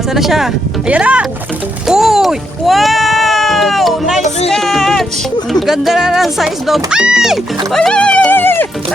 Saan na siya? Ayan na! Uy! Wow! Nice catch! Ang ganda na ng size dog. Ay! Ay!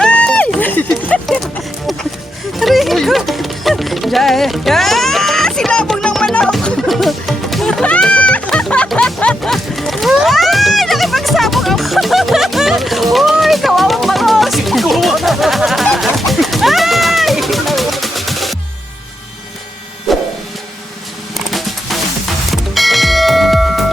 Ay! Ay! Rico! Diyan. Ah! Silabog ng manok! Ay!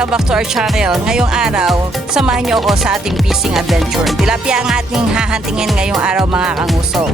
Welcome back to our channel. Ngayong araw, samahan niyo ako sa ating fishing adventure. Tilapia ang ating hahantingin ngayong araw mga kanguso.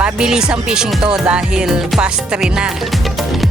Mabilis ang fishing to dahil fast rin na.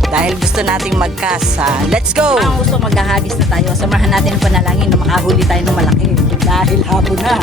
Dahil gusto nating magkasa. Let's go! Mga kanguso, maghahagis na tayo. Samahan natin ang panalangin na makahuli tayo ng malaki. Dahil hapon na.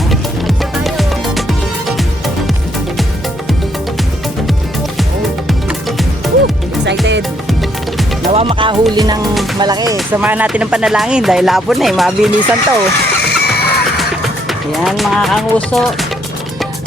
Nawa makahuli ng malaki. Samahan natin ng panalangin dahil lapon na eh. Mabilisan to. Yan mga kanguso.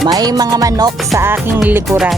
May mga manok sa aking likuran.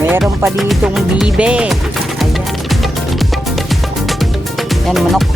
Meron pa ditong bibe. Ayan. Yan manok.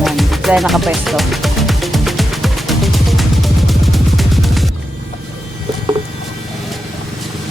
Yan. Dito tayo nakapesto.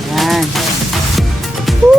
Yan.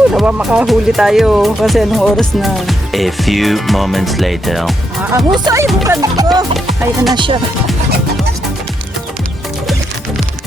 Nawa makahuli tayo kasi anong oras na. A few moments later. Ah, husay rad ko. Ayan na siya.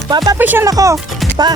Papapisyon ako. Pa.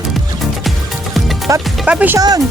Pa papisyon.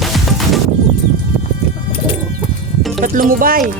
Ba't lumubay?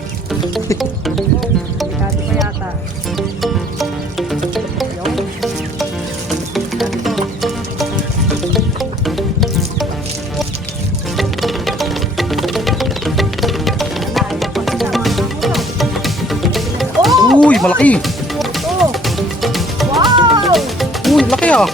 Uy, laki ah.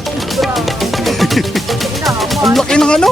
Ang laki ng ano.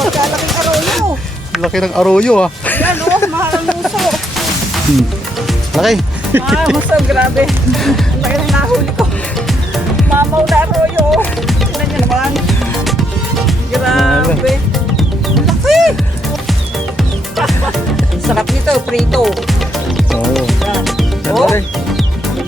Pagkalaking arroyo. Laki ng arroyo ah. Yan oh, mahal ang. Hmm. Laki. Ah, muso, grabe. Ang laki ng nahuli ko. Mamaw na arroyo. Tingnan niyo naman. Grabe. Ang laki! Sarap nito, prito. Oo. Yan. Oh. Oh,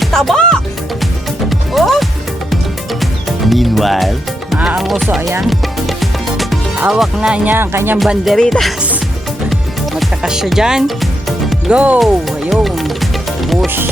taba! Meanwhile, Ah, ang uso, ayan. Awak na niya ang kanyang banderitas. Magkakasya dyan. Go! Ayun. Push.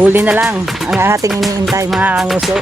Huli na lang ang ating iniintay mga kanguso.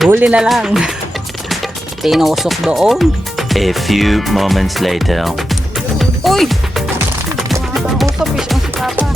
Huli na lang. Tinusok doon. a few moments later. Uy! Mga kanguso, fish on si Papa.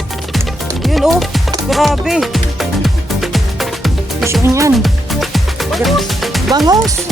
Yun oh, grabe. Fish on yan. Bangos!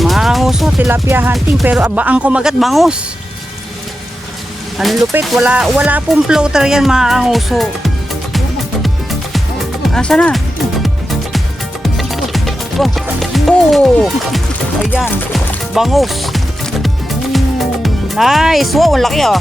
Mga kanguso, tilapia hunting pero abaang kumagat bangos. Ang lupit, wala wala pong floater yan mga kanguso. Asa na? Oh, oh. Ayan, bangos. Nice! Wow, ang laki ah.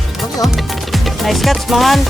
Nice catch, mahal.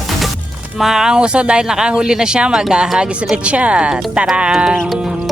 Mga kanguso, dahil nakahuli na siya, maghahagis ulit siya. Tarang!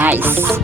Nice.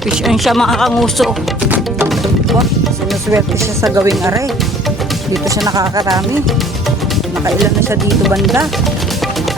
Fish on siya mga kanguso. Wow, sinuswerte siya sa gawing aray. Dito siya nakakarami. Nakailan na siya dito banda.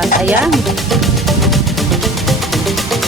At ayan,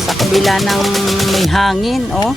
sa kabila ng may hangin, oh.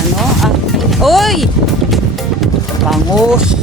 Ano? Ang, oy! Bangus.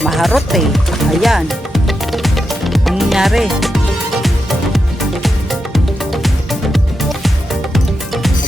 Maharot eh. Ayan. Ang nangyari?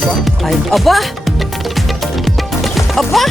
Aba? Ay, aba! Aba!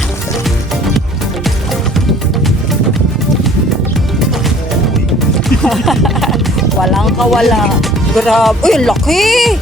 Walang kawala. Grabe. Uy, laki!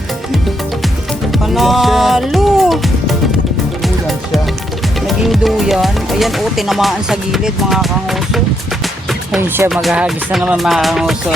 Panalo! Ulan siya. Naging duyan. Ayan, o, tinamaan sa gilid, mga kanguso. Ayun siya, maghahagis na naman, mga kanguso.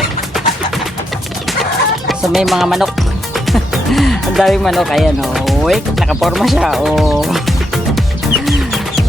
So, may mga manok. Ang daming manok. Ayan, o. Uy, nakaporma siya, o.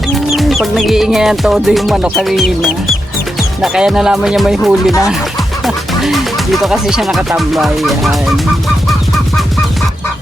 Ay, pag nag-iingay ang todo yung manok kanina. Na kaya nalaman niya may huli na. Dito kasi siya nakatambay. Yan.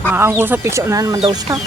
Ah, ako sa picture na naman daw siya.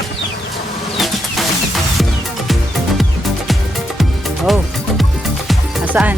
Oh. Nasaan?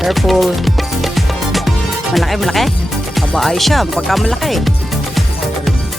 Careful. Malaki, malaki. Aba, ay siya. Pagka malaki.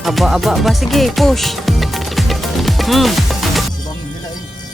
Aba, aba, aba. Sige, push. Hmm.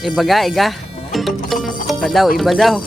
Iba ga, iga. Iba daw, iba daw.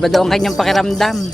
Iba daw ang kanyang pakiramdam.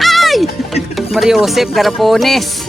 Ay! Mario Josep Garapones.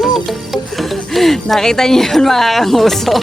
Nakita niyo yun mga kanguso.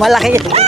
Malaki. Ay!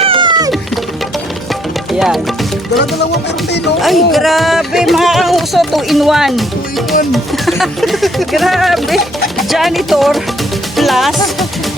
Yan. Dala-dalawa meron din, oh. Ay, grabe mga kanguso. Two in one. Tuingan. Grabe. Janitor plus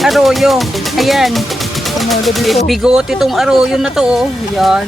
arroyo. Ayan. Bigot itong arroyo na to. Oh. Yan.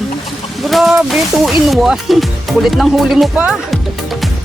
Grabe. Two in one. Kulit ng huli mo pa.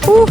Uh.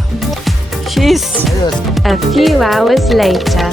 She's. Ayos. A few hours later.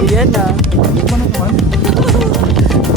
Grabe yan ah.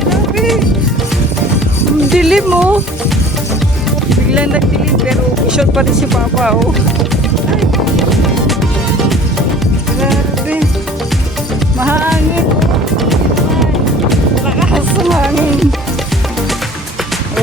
Grabe. Ang dilim oh. Biglang nagdilim pero sure pa rin si Papa oh. Ay. Grabe. Mahangin. Lakas ng hangin.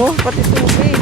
Oh, pati tubig.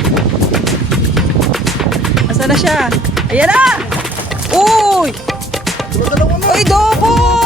Asa na siya? Ayan na! Uy! Uy, double!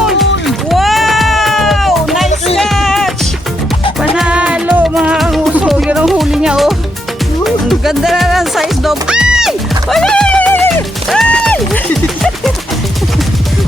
Ganda na ng size double. Ay! Ay! Ay!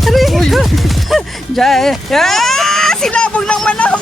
Aray! Diyan. Ah! Silabog ng manok!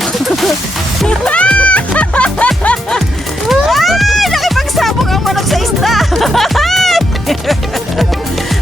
Ay! Nakipagsabog ang manok sa isda!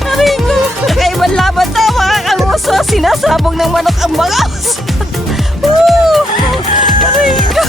Aray ko! Kakaibang laban to, mga kanguso. Sinasabog ng manok ang bangos. Aray ko!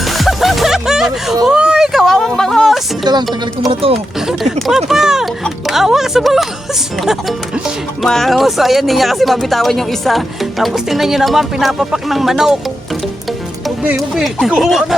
Uy! Kawawang bangos! Teka lang, tanggalin ko muna to. Papa! Awa ka sa bangos! mga kanguso, ayan niya kasi mabitawan yung isa. Tapos tinan nyo naman, pinapapak ng manok. Ubi, ubi. Kuha na.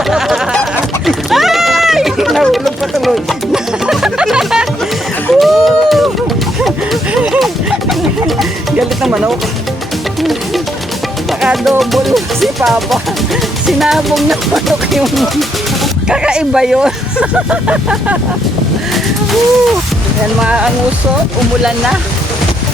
Ay! Nahulog pa tuloy. Galit na manok. Naka-double si Papa. Sinabong na manok yung kakaiba yun. Yan mga anguso, umulan na.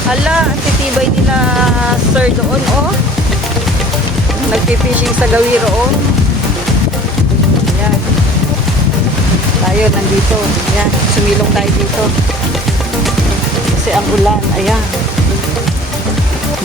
Hala, titibay nila sir doon, oh. Nagpipishing sa gawiroon. Yan. Tayo nandito. Ayan, sumilong tayo dito. Kasi ang ulan, ayan.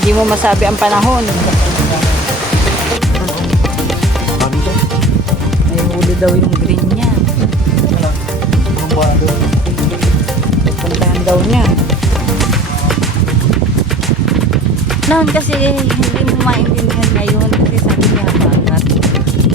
Hindi mo masabi ang panahon. Huli daw yung green niya. Puntahan daw niya. Noon kasi hindi mo maintindihan ngayon kasi sabi niya maangat.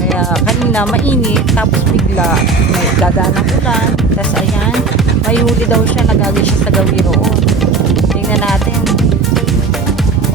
Kaya kanina mainit tapos bigla may dadaan ng ulan. Tapos ayan, may huli daw siya, nagagay siya sa gawiroon. Tingnan natin.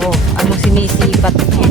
Oh, anong sinisipat niya?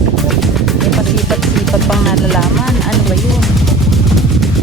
May pasipat-sipat pang nalalaman. Ano ba yun?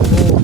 Oh.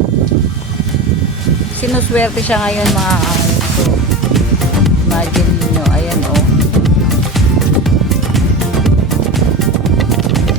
Sinuswerte siya ngayon mga kamuso. Imagine nyo, ayan oh.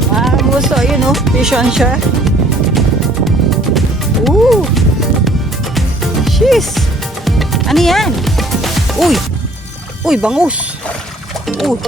Mga kamuso, ayun oh, fish on siya. Ooh! Sheesh! Ano yan? Uy! Uy, bangus! Uy!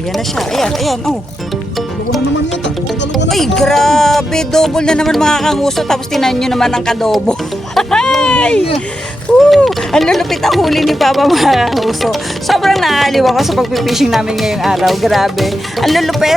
Ayan na siya, ayan, ayan, oh. Ay, grabe. Double na naman mga kanguso. Tapos tinan nyo naman ang kadobo. Ay! Woo! Ang lulupit ang huli ni Papa mga kanguso. Sobrang naaliw ako sa pagpipishing namin ngayong araw. Grabe. Ang lulupit.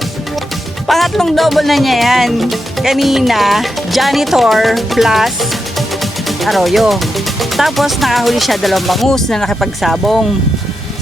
Pangatlong double na niya yan. Kanina, janitor plus arroyo. Tapos nakahuli siya dalawang bangus na nakipagsabong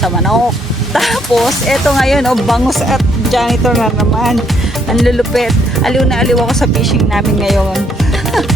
sa manok. Tapos, eto ngayon, oh, bangus at janitor na naman. Ang lulupit. Aliw na aliw ako sa fishing namin ngayon.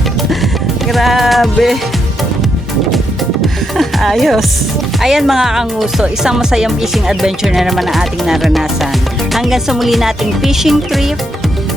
Grabe. Ayos. Ayan mga kanguso, isang masayang fishing adventure na naman ang ating naranasan. Hanggang sa muli nating fishing trip.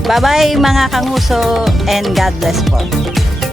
Bye-bye mga kanguso and God bless po.